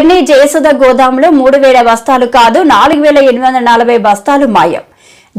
పెర్ని జయసుధ గోదాంలో మూడు వేల బస్తాలు కాదు నాలుగు వేల ఎనిమిది వందల నలభై బస్తాలు మాయం.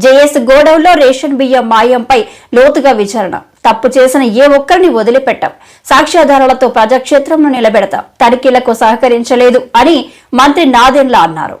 జేఎస్ గోడౌన్లో రేషన్ బియ్యం మాయంపై లోతుగా విచారణ. తప్పు చేసిన ఏ ఒక్కరిని వదిలిపెట్టాం. సాక్ష్యాధారాలతో ప్రజాక్షేత్రంలో నిలబెడతాం. తనిఖీలకు సహకరించలేదు అని మంత్రి నాదెన్లా అన్నారు.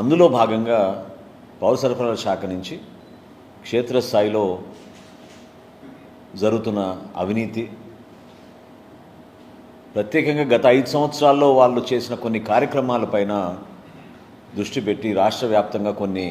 అందులో భాగంగా పౌర సరఫరాల శాఖ నుంచి క్షేత్రస్థాయిలో జరుగుతున్న అవినీతి ప్రత్యేకంగా గత ఐదు సంవత్సరాల్లో వాళ్ళు చేసిన కొన్ని కార్యక్రమాలపైన దృష్టి పెట్టి రాష్ట్ర వ్యాప్తంగా కొన్ని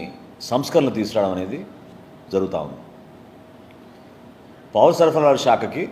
సంస్కరణలు తీసుకురావడం అనేది జరుగుతూ ఉంది. పౌర సరఫరాల శాఖకి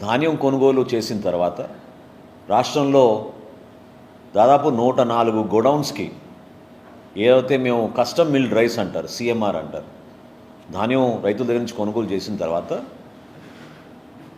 ధాన్యం కొనుగోలు చేసిన తర్వాత రాష్ట్రంలో దాదాపు నూట నాలుగు గోడౌన్స్కి ఏదైతే మేము కస్టమ్ మిల్డ్ రైస్ అంటారు సిఎంఆర్ అంటారు ధాన్యం రైతుల దగ్గర నుంచి కొనుగోలు చేసిన తర్వాత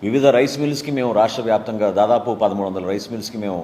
వివిధ రైస్ మిల్స్కి మేము రాష్ట్ర వ్యాప్తంగా దాదాపు పదమూడు వందల రైస్ మిల్స్కి మేము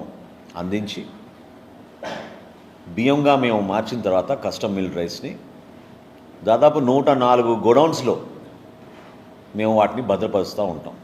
అందించి బియ్యంగా మేము మార్చిన తర్వాత కస్టమ్ మిల్డ్ రైస్ని దాదాపు నూట నాలుగు గోడౌన్స్లో మేము వాటిని భద్రపరుస్తూ ఉంటాం.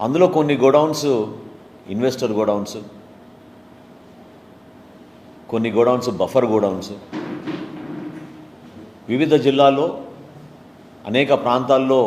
అందులో కొన్ని గోడౌన్స్ ఇన్వెస్టర్ గోడౌన్స్ కొన్ని గోడౌన్స్ బఫర్ గోడౌన్స్ వివిధ జిల్లాల్లో అనేక ప్రాంతాల్లో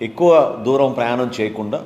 ఎక్కువ దూరం ప్రయాణం చేయకుండా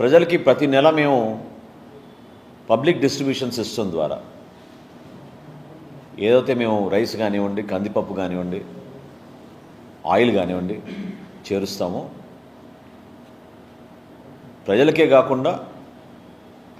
ప్రజలకి ప్రతి నెల మేము పబ్లిక్ డిస్ట్రిబ్యూషన్ సిస్టమ్ ద్వారా ఏదైతే మేము రైస్ కానివ్వండి కందిపప్పు కానివ్వండి ఆయిల్ కానివ్వండి చేరుస్తామో ప్రజలకే కాకుండా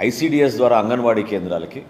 ఐసీడిఎస్ ద్వారా అంగన్వాడీ కేంద్రాలకి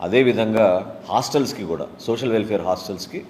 అదేవిధంగా హాస్టల్స్కి కూడా సోషల్ వెల్ఫేర్ హాస్టల్స్కి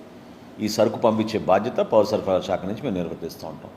ఈ సరుకు పంపించే బాధ్యత పౌర సరఫరాల శాఖ నుంచి మేము నిర్వర్తిస్తూ ఉంటాం.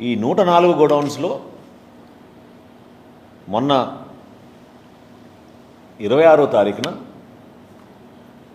ఈ నూట నాలుగు గోడౌన్స్లో మొన్న ఇరవై ఆరో తారీఖున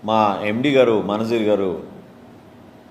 మా ఎండి గారు మనజీర్ గారు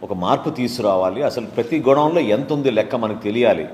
ఒక మార్పు తీసుకురావాలి. అసలు ప్రతి గోడౌన్లో ఎంత ఉంది లెక్క మనకు తెలియాలి.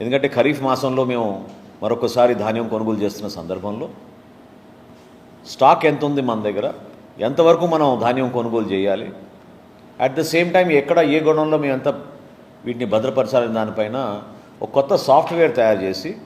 ఎందుకంటే ఖరీఫ్ మాసంలో మేము మరొకసారి ధాన్యం కొనుగోలు చేస్తున్న సందర్భంలో స్టాక్ ఎంత ఉంది మన దగ్గర? ఎంతవరకు మనం ధాన్యం కొనుగోలు చేయాలి? అట్ ద సేమ్ టైం ఎక్కడ ఏ గోడౌన్లో మేమంతా వీటిని భద్రపరచాలని దానిపైన ఒక కొత్త సాఫ్ట్వేర్ తయారు చేసి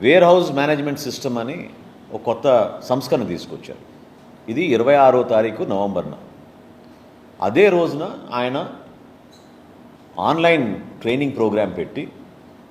వేర్ హౌస్ మేనేజ్మెంట్ సిస్టమ్ అని ఒక కొత్త సంస్కరణ తీసుకొచ్చారు. ఇది ఇరవై ఆరో తారీఖు నవంబర్న అదే రోజున ఆయన ఆన్లైన్ ట్రైనింగ్ ప్రోగ్రాం పెట్టి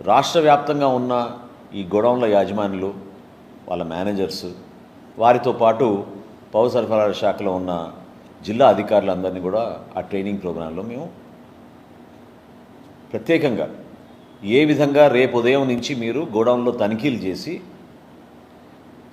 రాష్ట్ర వ్యాప్తంగా ఉన్న ఈ గొడౌన్ల యాజమానులు వాళ్ళ మేనేజర్స్ వారితో పాటు పౌర సరఫరాల శాఖలో ఉన్న జిల్లా అధికారులందరినీ కూడా ఆ ట్రైనింగ్ ప్రోగ్రాంలో మేము ప్రత్యేకంగా ఏ విధంగా రేపు ఉదయం నుంచి మీరు గోడౌన్లో తనిఖీలు చేసి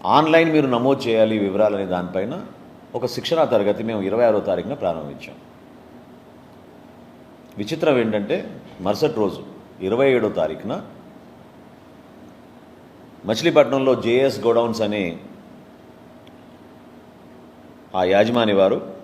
ఆన్లైన్ మీరు నమోదు చేయాలి వివరాలనే దానిపైన ఒక శిక్షణా తరగతి మేము ఇరవై ఆరో తారీఖున ప్రారంభించాం. విచిత్రం ఏంటంటే మరుసటి రోజు ఇరవై ఏడో తారీఖున మచిలీపట్నంలో జేఎస్ గోడౌన్స్ అనే ఆ యాజమాని వారు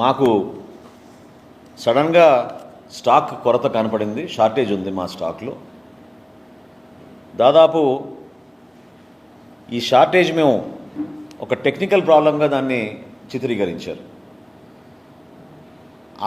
మాకు సడన్గా స్టాక్ కొరత కనపడింది షార్టేజ్ ఉంది మా స్టాక్లో. దాదాపు ఈ షార్టేజ్ మేము ఒక టెక్నికల్ ప్రాబ్లంగా దాన్ని చిత్రీకరించారు.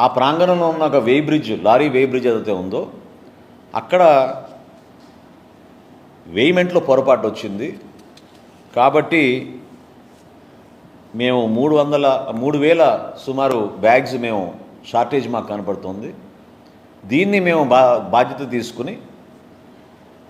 ఆ ప్రాంగణంలో ఉన్న ఒక weigh bridge lorry weigh bridge ఏదైతే ఉందో అక్కడ వేయిమెంట్లో పొరపాటు వచ్చింది. కాబట్టి మేము మూడు వందల మూడు వేల సుమారు బ్యాగ్స్ మేము షార్టేజ్ మాకు కనపడుతుంది. దీన్ని మేము బా బాధ్యత తీసుకుని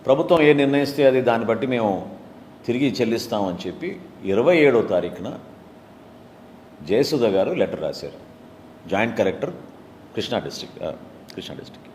ప్రభుత్వం ఏ నిర్ణయిస్తే అది దాన్ని బట్టి మేము తిరిగి చెల్లిస్తామని చెప్పి ఇరవై ఏడో తారీఖున జయసుధ గారు లెటర్ రాశారు. Joint collector Krishna district Krishna district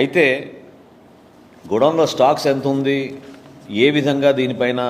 అయితే గోడౌన్లో స్టాక్స్ ఎంత ఉంది? ఏ విధంగా దీనిపైన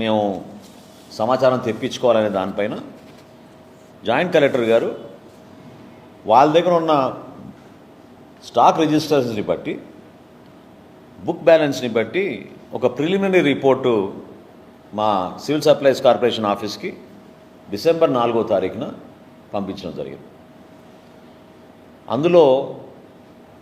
మేము సమాచారం తెప్పించుకోవాలనే దానిపైన జాయింట్ కలెక్టర్ గారు వాళ్ళ దగ్గర ఉన్న స్టాక్ రిజిస్టర్స్ని బట్టి బుక్ బ్యాలెన్స్ని బట్టి ఒక ప్రిలిమినరీ రిపోర్టు మా సివిల్ సప్లైస్ కార్పొరేషన్ ఆఫీస్కి డిసెంబర్ నాలుగో తారీఖున పంపించడం జరిగింది. అందులో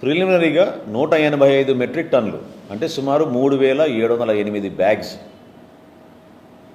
ప్రిలిమినరీగా నూట ఎనభై ఐదు మెట్రిక్ టన్నులు అంటే సుమారు మూడు వేల ఏడు వందల ఎనిమిది బ్యాగ్స్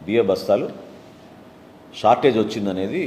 బియ్య బస్తాలు షార్టేజ్ వచ్చిందనేది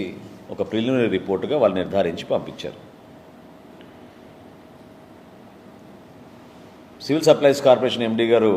ఒక ప్రిలిమినరీ రిపోర్టుగా వాళ్ళు నిర్ధారించి పంపించారు. సివిల్ సప్లైస్ కార్పొరేషన్ ఎండీ గారు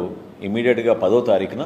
ఇమీడియట్గా పదో తారీఖున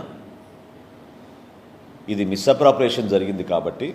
ఇది మిస్అప్రాపరేషన్ జరిగింది కాబట్టి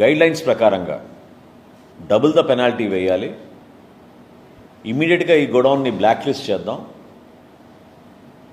గైడ్లైన్స్ ప్రకారంగా డబుల్ ద పెనాల్టీ వేయాలి. ఇమీడియట్గా ఈ గొడౌన్ని బ్లాక్ లిస్ట్ చేద్దాం.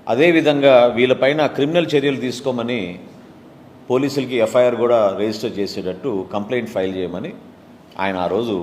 అదేవిధంగా వీళ్ళపైన క్రిమినల్ చర్యలు తీసుకోమని పోలీసులకి ఎఫ్ఐఆర్ కూడా రిజిస్టర్ చేసేటట్టు కంప్లైంట్ ఫైల్ చేయమని ఆయన ఆ రోజు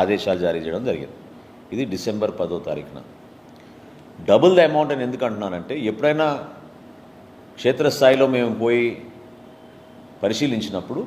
ఆదేశాలు జారీ చేయడం జరిగింది. ఇది డిసెంబర్ పదో తారీఖున. డబుల్ ద అమౌంట్ అని ఎందుకు అంటున్నానంటే ఎప్పుడైనా క్షేత్రస్థాయిలో మేము పోయి పరిశీలించినప్పుడు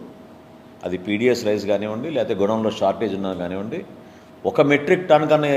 అది పీడిఎస్ రైస్ కానివ్వండి లేకపోతే గుణంలో షార్టేజ్ ఉన్నా కానివ్వండి ఒక మెట్రిక్ టన్ కన్నా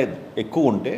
ఎక్కువ ఉంటే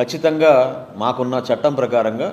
ఖచ్చితంగా మాకున్న చట్టం ప్రకారంగా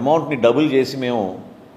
అమౌంట్ని డబుల్ చేసి మేము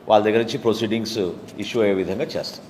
వాళ్ళ దగ్గర నుంచి ప్రొసీడింగ్స్ ఇష్యూ అయ్యే విధంగా చేస్తాం.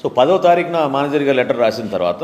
సో పదో తారీఖున మేనేజర్ గారు లెటర్ రాసిన తర్వాత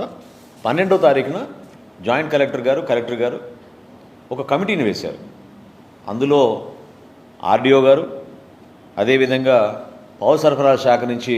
పన్నెండో తారీఖున జాయింట్ కలెక్టర్ గారు కలెక్టర్ గారు ఒక కమిటీని వేశారు. అందులో ఆర్డీఓ గారు అదేవిధంగా పౌర సరఫరా శాఖ నుంచి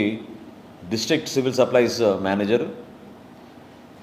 డిస్ట్రిక్ట్ సివిల్ సప్లైస్ మేనేజరు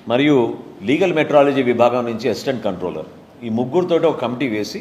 మరియు లీగల్ మెట్రాలజీ విభాగం నుంచి అసిస్టెంట్ కంట్రోలర్. ఈ ముగ్గురితోటి ఒక కమిటీ వేసి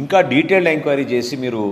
ఇంకా డీటెయిల్డ్ ఎంక్వైరీ చేసి మీరు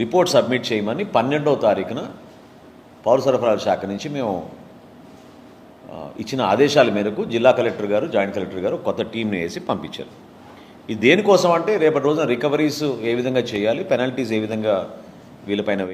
రిపోర్ట్ సబ్మిట్ చేయమని పన్నెండవ తారీఖున పౌర సరఫరాల శాఖ నుంచి మేము ఇచ్చిన ఆదేశాల మేరకు జిల్లా కలెక్టర్ గారు జాయింట్ కలెక్టర్ గారు కొత్త టీంని వేసి పంపించారు. ఇది దేనికోసం అంటే రేపటి రోజున రికవరీస్ ఏ విధంగా చేయాలి పెనల్టీస్ ఏ విధంగా వీళ్ళపైన